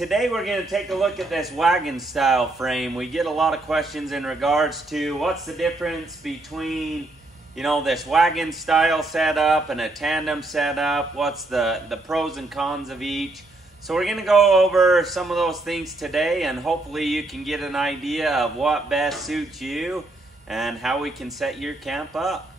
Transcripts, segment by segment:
today we're going to take a look at this wagon style frame. We get a lot of questions in regards to what's the difference between, you know, this wagon style setup and a tandem setup. What's the, the pros and cons of each. So we're going to go over some of those things today and hopefully you can get an idea of what best suits you and how we can set your camp up.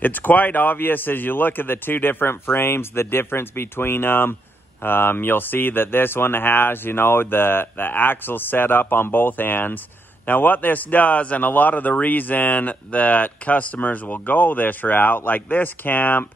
It's quite obvious as you look at the two different frames, the difference between them. Um, you'll see that this one has, you know, the, the axle set up on both ends. Now what this does, and a lot of the reason that customers will go this route, like this camp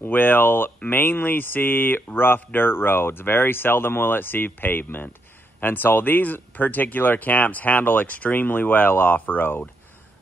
will mainly see rough dirt roads. Very seldom will it see pavement. And so these particular camps handle extremely well off-road.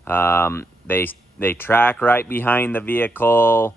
Um, they they track right behind the vehicle.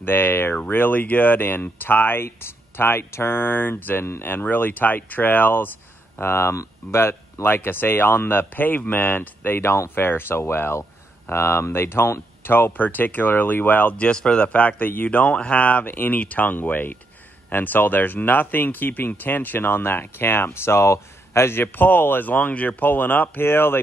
They're really good in tight, tight turns and, and really tight trails. Um, but like I say, on the pavement, they don't fare so well. Um, they don't tow particularly well just for the fact that you don't have any tongue weight. And so there's nothing keeping tension on that camp. So as you pull, as long as you're pulling uphill, they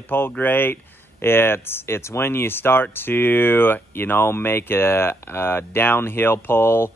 pull great. It's it's when you start to you know make a, a downhill pull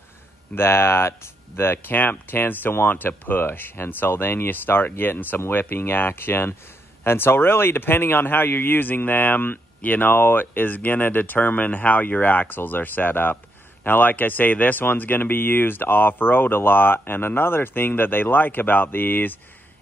that the camp tends to want to push, and so then you start getting some whipping action. And so really, depending on how you're using them, you know, is going to determine how your axles are set up. Now, like I say, this one's going to be used off-road a lot. And another thing that they like about these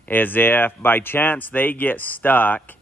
is if by chance they get stuck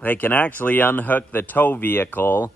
they can actually unhook the tow vehicle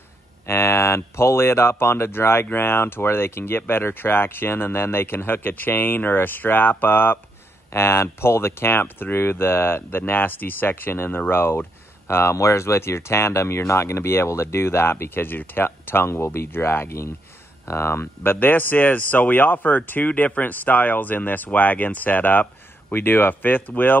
and pull it up onto dry ground to where they can get better traction and then they can hook a chain or a strap up and pull the camp through the, the nasty section in the road. Um, whereas with your tandem, you're not going to be able to do that because your tongue will be dragging. Um, but this is, so we offer two different styles in this wagon setup. We do a fifth wheel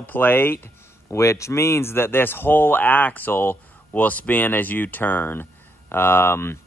plate which means that this whole axle will spin as you turn. Um,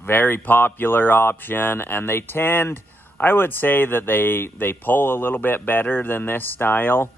very popular option, and they tend, I would say that they, they pull a little bit better than this style.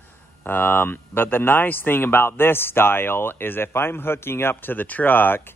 Um, but the nice thing about this style is if I'm hooking up to the truck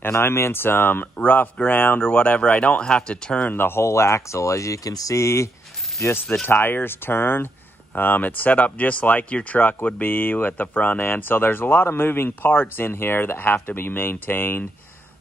and I'm in some rough ground or whatever, I don't have to turn the whole axle. As you can see, just the tires turn. Um, it's set up just like your truck would be at the front end. So there's a lot of moving parts in here that have to be maintained.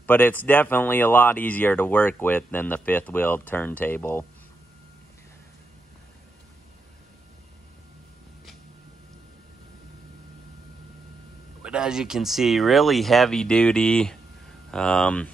But it's definitely a lot easier to work with than the fifth wheel turntable. But as you can see, really heavy duty. Um,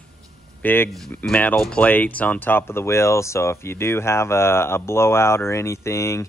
big metal plates on top of the wheel. So if you do have a, a blowout or anything,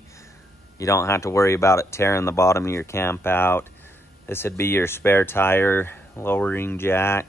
you don't have to worry about it tearing the bottom of your camp out. This would be your spare tire lowering jack.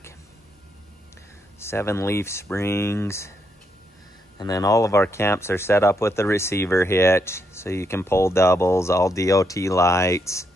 Seven leaf springs. And then all of our camps are set up with the receiver hitch. So you can pull doubles, all DOT lights.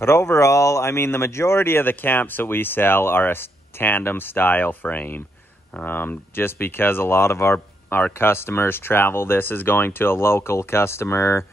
But overall, I mean, the majority of the camps that we sell are a tandem style frame. Um, just because a lot of our, our customers travel, this is going to a local customer,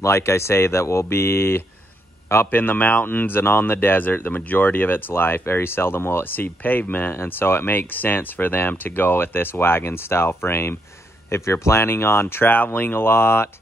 like I say, that will be up in the mountains and on the desert the majority of its life. Very seldom will it see pavement, and so it makes sense for them to go with this wagon style frame. If you're planning on traveling a lot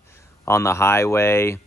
on the highway,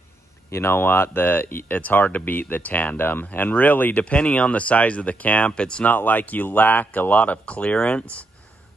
you know what the it's hard to beat the tandem. And really depending on the size of the camp it's not like you lack a lot of clearance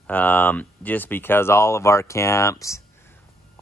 um, just because all of our camps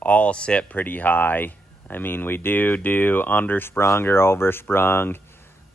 all sit pretty high. I mean we do do undersprung or oversprung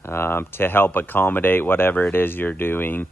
um, to help accommodate whatever it is you're doing.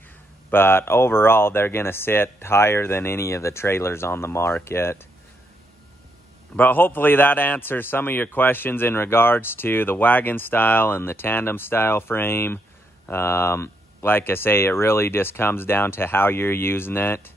But overall they're going to sit higher than any of the trailers on the market but hopefully that answers some of your questions in regards to the wagon style and the tandem style frame. Um, like I say, it really just comes down to how you're using it.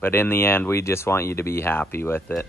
But in the end, we just want you to be happy with it.